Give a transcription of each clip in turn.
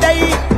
today.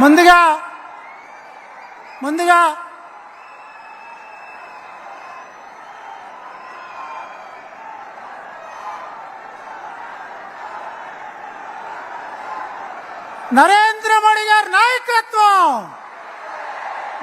ముందుగా ముందుగా. నరేంద్ర మోడీ గారి నాయకత్వం!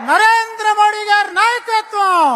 నరేంద్ర మోడీ గారి నాయకత్వం!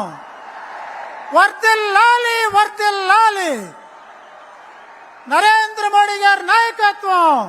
వర్దిల్లాలి వర్ద నాయకత్వం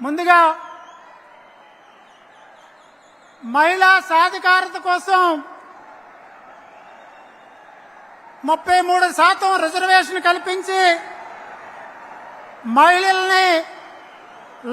ముందుగా మహిళా సాధికారత కోసం ముప్పై మూడు శాతం రిజర్వేషన్ కల్పించి మహిళల్ని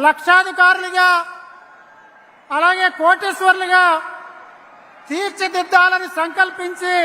లక్షాధికారులుగా అలాగే కోటేశ్వర్లుగా తీర్చిదిద్దాలని సంకల్పించి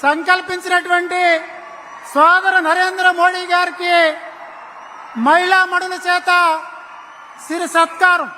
సంకల్పించినటువంటి సోదరు నరేంద్ర మోడీ గారికి మహిళా మడుల చేత సిరి సత్కారం.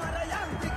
మరయాంతి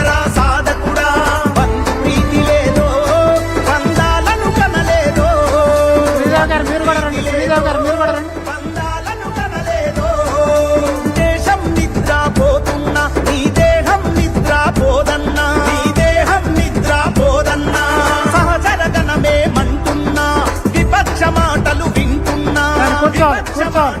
కూర్చోవాలి.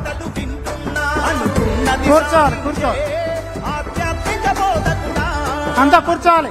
కూర్చోవాలి. అంతా కూర్చోవాలి.